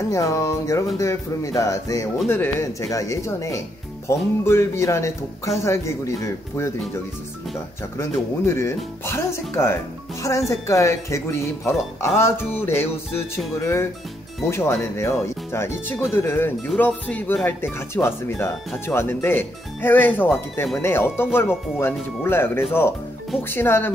안녕. 여러분들 부릅니다. 네 오늘은 제가 예전에 범블비라는 독화살 개구리를 보여드린 적이 있었습니다. 자 그런데 오늘은 파란 색깔 파란 색깔 개구리인 바로 아주레우스 친구를 모셔왔는데요. 자이 친구들은 유럽 수입을 할 때 같이 왔습니다. 같이 왔는데 해외에서 왔기 때문에 어떤 걸 먹고 왔는지 몰라요. 그래서 혹시나 하는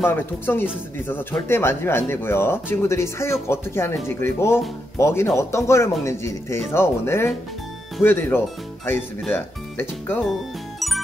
마음에 독성이 있을 수도 있어서 절대 만지면 안 되고요. 친구들이 사육 어떻게 하는지 그리고 먹이는 어떤 거를 먹는지 대해서 오늘 보여드리도록 하겠습니다. Let's go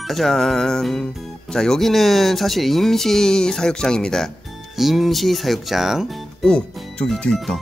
짜잔! 자 여기는 사실 임시 사육장입니다. 임시 사육장. 오! 저기 뒤에 있다.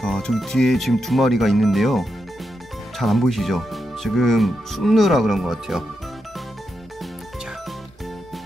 자 저기 뒤에 지금 두 마리가 있는데요. 잘 안 보이시죠? 지금 숨느라 그런 것 같아요. 자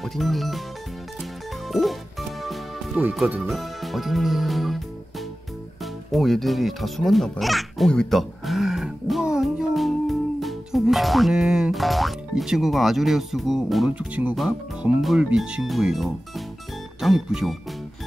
어딨니 오? 또 있거든요? 어딨니? 오 얘들이 다 숨었나봐요. 오 여기 있다. 우와 안녕. 자 보시면은 이 친구가 아주레우스고 오른쪽 친구가 범블비 친구예요. 짱 이쁘죠?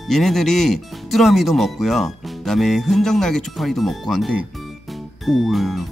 얘네들이 뚜러미도 먹고요. 그 다음에 흔적날개 초파리도 먹고 한데 오 야, 야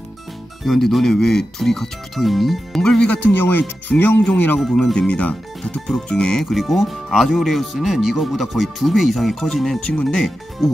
근데 너네 왜 둘이 같이 붙어있니? 범블비 같은 경우에 중형종이라고 보면 됩니다 다트프록 중에 그리고 아주레우스는 이거보다 거의 두 배 이상이 커지는 친구인데 오,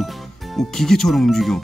오 기계처럼 움직여.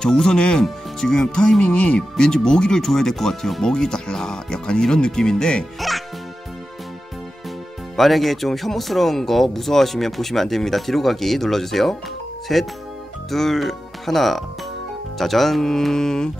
자 우선은 지금 타이밍이 왠지 먹이를 줘야 될 것 같아요. 먹이 달라 약간 이런 느낌인데. 만약에 좀 혐오스러운 거 무서워하시면 보시면 안됩니다. 뒤로 가기 눌러주세요. 셋 둘 하나. 짜잔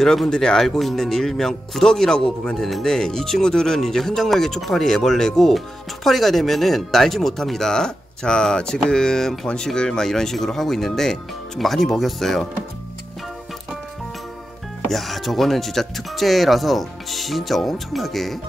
여러분들이 알고 있는 일명 구덕이라고 보면 되는데 이 친구들은 이제 흔적날개 초파리 애벌레고 초파리가 되면은 날지 못합니다. 자 지금 번식을 막 이런 식으로 하고 있는데 좀 많이 먹였어요. 야 저거는 진짜 특제라서 진짜 엄청나게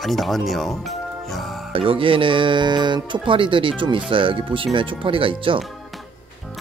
많이 나왔네요. 야 여기에는 초파리들이 좀 있어요. 여기 보시면 초파리가 있죠?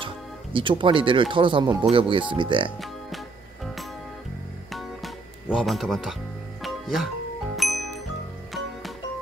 자, 이 초파리들을 털어서 한번 먹여보겠습니다 와 많다 많다. 야.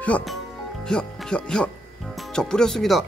혀, 혀, 혀, 혀. 자 뿌렸습니다.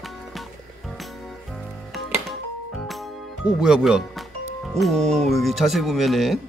오 뭐야 뭐야. 오 여기 자세히 보면은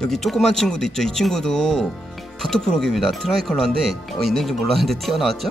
여기 조그만 친구도 있죠. 이 친구도 다트프로입니다. 트라이컬러인데 어, 있는지 몰랐는데 튀어나왔죠?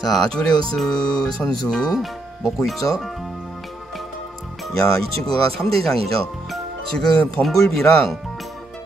자 아주레우스 선수 먹고 있죠? 야 이 친구가 3대장이죠. 지금 범블비랑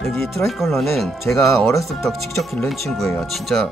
여기 트라이컬러는 제가 어렸을 때부터 직접 기른 친구예요. 진짜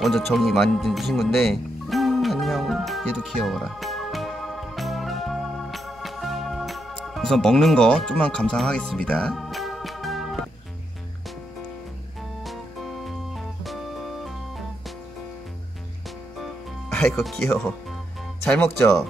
완전 정이 많이 든 친구인데 음 안녕. 얘도 귀여워라. 우선 먹는 거 좀만 감상하겠습니다. 아이고 귀여워. 잘 먹죠?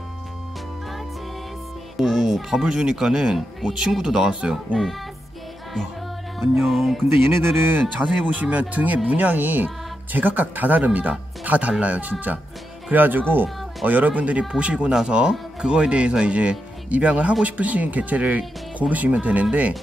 오 밥을 주니까는 오 친구도 나왔어요. 오. 야, 안녕. 근데 얘네들은 자세히 보시면 등의 문양이 제각각 다 다릅니다. 다 달라요 진짜. 그래가지고 어, 여러분들이 보시고 나서 그거에 대해서 이제 입양을 하고 싶으신 개체를 고르시면 되는데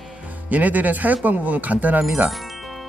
얘네들은 사육 방법은 간단합니다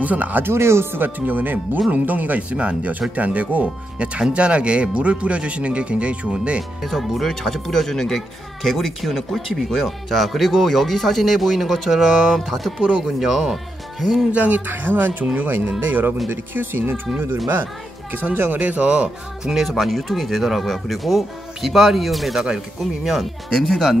우선 아주레우스 같은 경우는 물 웅덩이가 있으면 안 돼요. 절대 안 되고 그냥 잔잔하게 물을 뿌려주시는 게 굉장히 좋은데 그래서 물을 자주 뿌려주는 게 개구리 키우는 꿀팁이고요. 자 그리고 여기 사진에 보이는 것처럼 dart frog은요. 굉장히 다양한 종류가 있는데 여러분들이 키울 수 있는 종류들만 이렇게 선정을 해서 국내에서 많이 유통이 되더라고요. 그리고 vivarium에다가 이렇게 꾸미면 냄새도 안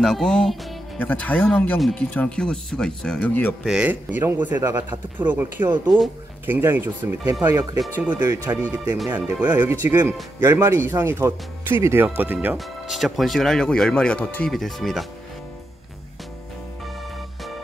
나고 약간 자연환경 느낌처럼 키울 수가 있어요. 여기 옆에. 이런 곳에다가 dart frog을 키워도 굉장히 좋습니다. vampire crab 친구들 자리이기 때문에 안 되고요. 여기 지금 10마리 이상이 더 투입이 되었거든요. 진짜 번식을 하려고 10마리가 더 투입이 됐습니다.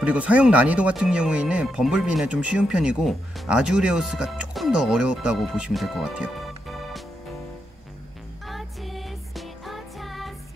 그리고 사용 난이도 같은 경우에는 범블비는 좀 쉬운 편이고 아주레우스가 조금 더 어렵다고 보시면 될 것 같아요.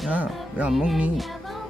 야 왜 안 먹니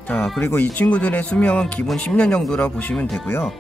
자 그리고 이 친구들의 수명은 기본 10년 정도라 보시면 되고요.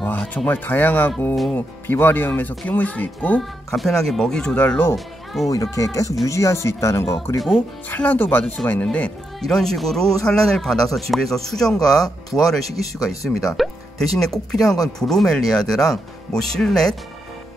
와 정말 다양하고 비바리움에서 키울 수 있고 간편하게 먹이 조달로 또 이렇게 계속 유지할 수 있다는 거 그리고 산란도 받을 수가 있는데 이런 식으로 산란을 받아서 집에서 수정과 부화를 시킬 수가 있습니다. 대신에 꼭 필요한 건 브로멜리아드랑 뭐 실렛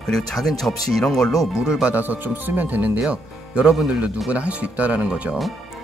그리고 작은 접시 이런 걸로 물을 받아서 좀 쓰면 되는데요. 여러분들도 누구나 할 수 있다라는 거죠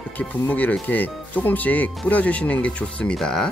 이렇게 분무기를 이렇게 조금씩 뿌려주시는 게 좋습니다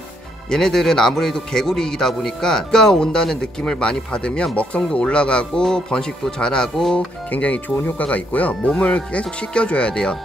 얘네들은 아무래도 개구리이다 보니까 비가 온다는 느낌을 많이 받으면 먹성도 올라가고 번식도 잘하고 굉장히 좋은 효과가 있고요. 몸을 계속 씻겨줘야 돼요.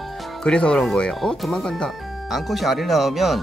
그래서 그런 거예요. 어 도망간다. 앙컷이 알을 낳으면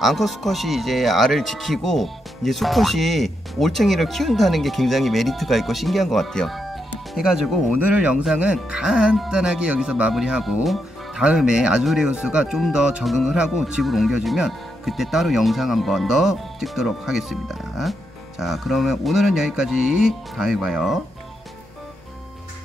앙컷 수컷이 이제 알을 지키고 이제 수컷이 올챙이를 키운다는 게 굉장히 메리트가 있고 신기한 것 같아요. 해가지고 오늘 영상은 간단하게 여기서 마무리하고 다음에 아조레우스가 좀 더 적응을 하고 집으로 옮겨주면 그때 따로 영상 한번 더 찍도록 하겠습니다. 자 그러면 오늘은 여기까지. 다음에 봐요.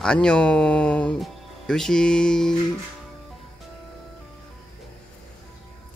안녕. 요시.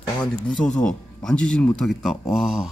아 근데 무서워서 만지지는 못하겠다. 와.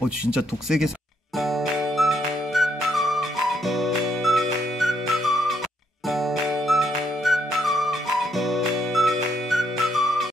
어, 진짜 독색에